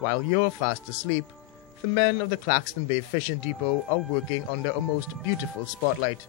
While you're fast asleep, the men of the Claxton Bay Fishing Depot are working under a most beautiful spotlight.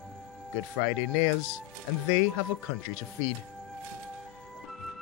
Good Friday nears, and they have a country to feed.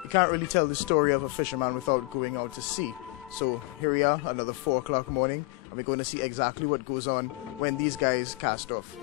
You can't really tell the story of a fisherman without going out to sea. So here we are, another 4 o'clock morning, and we're going to see exactly what goes on when these guys cast off.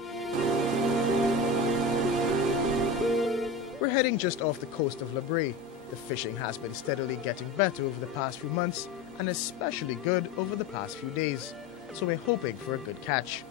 We're heading just off the coast of La Brea. The fishing has been steadily getting better over the past few months, and especially good over the past few days, so we're hoping for a good catch.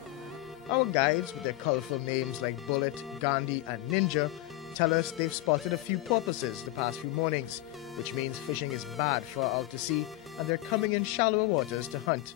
Our guides, with their colorful names like Bullet, Gandhi, and Ninja, tell us they've spotted a few porpoises the past few mornings, which means fishing is bad for out to sea, and they're coming in shallower waters to hunt.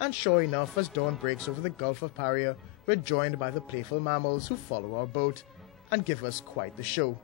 And sure enough, as dawn breaks over the Gulf of Paria, we're joined by the playful mammals who follow our boat and give us quite the show.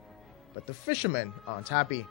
But the fishermen aren't happy.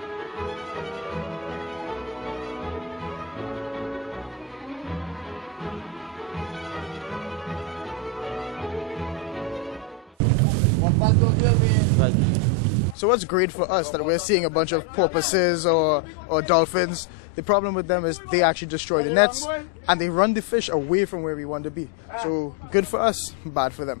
So what's great for us that we're seeing a bunch of porpoises or, or dolphins. The problem with them is they actually destroy the nets and they run the fish away from where we want to be. So good for us, bad for them.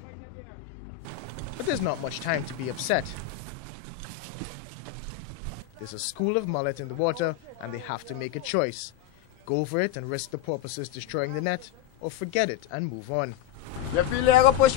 But there's not much time to be upset. There's a school of mullet in the water and they have to make a choice. Go for it and risk the porpoises destroying the net or forget it and move on. You feel like a push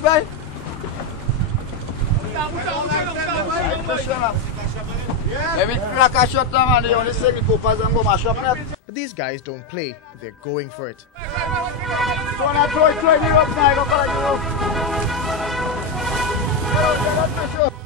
these guys don't play, they're going for it.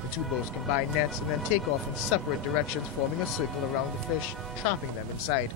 The two boats combine nets and then take off in separate directions, forming a circle around the fish, trapping them inside.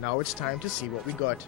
Now it's time to see what we got.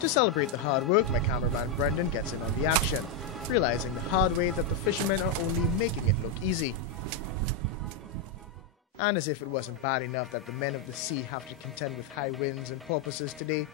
To celebrate the hard work, my cameraman Brendan gets in on the action, realizing the hard way that the fishermen are only making it look easy. And as if it wasn't bad enough that the men of the sea have to contend with high winds and porpoises today,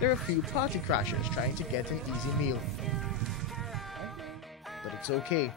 there are a few party crashers trying to get an easy meal. But it's okay.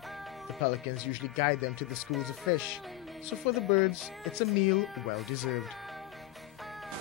The pelicans usually guide them to the schools of fish, so for the birds, it's a meal well deserved.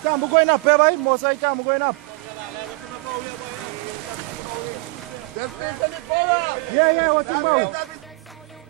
Campo going up, eh, boy? Mosa, campo going up. Yeah, yeah, what's about?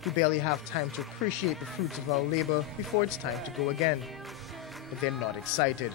We barely have time to appreciate the fruits of our labor before it's time to go again. But they're not excited.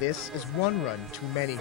This is one run too many.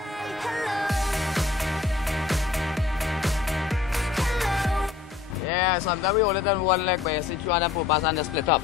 Yeah, sometimes we only done one leg, but you see two other poppers and they split up.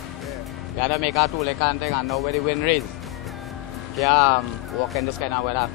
You gotta make a two leg and thing and know where the wind raise. Yeah, um, walk in this kind of weather.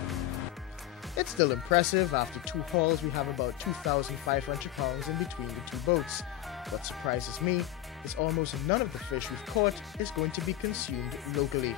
It's still impressive. After two hauls, we have about 2,500 pounds in between the two boats. What surprises me is almost none of the fish we've caught is going to be consumed locally.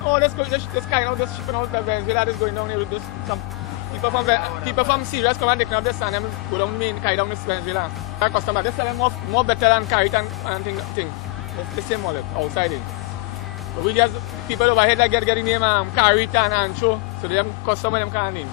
Oh, this, this, this kind of this shipping out the Venezuela is going down here with this, some people from people from Syria come and they can up this and them go down main carry down this Venezuela. Our customer they sell them more, more better than carry and, and thing, thing. The same wallet outside it. But we just people over here that get getting name um, carry it and, and show so them customer them can't name.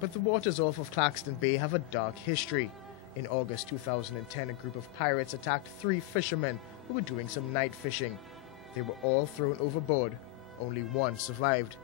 But the waters off of Claxton Bay have a dark history. In August 2010, a group of pirates attacked three fishermen who were doing some night fishing. They were all thrown overboard. Only one survived.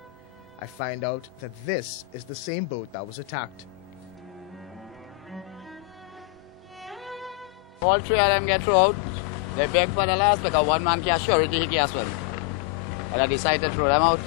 I find out that this is the same boat that was attacked. All three of them get thrown out. They beg for the last because one man can't surety he can't swim. And I decided to throw them out.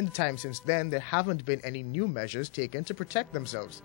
In the time since then, there haven't been any new measures taken to protect themselves.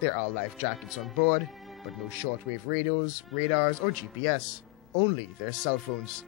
There are life jackets on board, but no shortwave radios, radars, or GPS. Only their cell phones.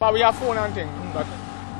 But we have phone and thing. But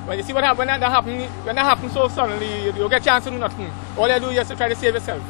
when you see what happen, when that happen, when that happens so suddenly, you, you get chance to do nothing. All you do is to try to save yourself.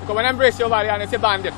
Because when I embrace your body and it's a bandit,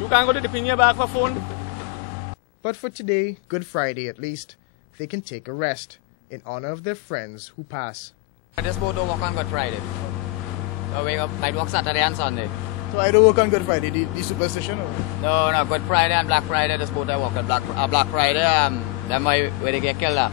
you can't go to the pin your bag for phone. But for today, Good Friday at least, they can take a rest in honor of their friends who pass. I just don't work on Good Friday. So we might work Saturday and Sunday. So I don't work on Good Friday, the, the superstition. Or? No, no, Good Friday and Black Friday, this boat I work on Black, uh, Black Friday, um, them why where they get killed at.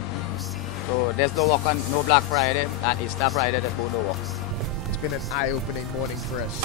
So there's no walk on no Black Friday and Easter Friday there's no work. It's been an eye-opening morning for us.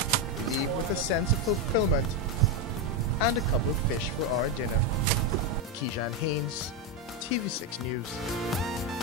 We leave with a sense of fulfillment and a couple of fish for our dinner. Kejan Haynes, TV6 News.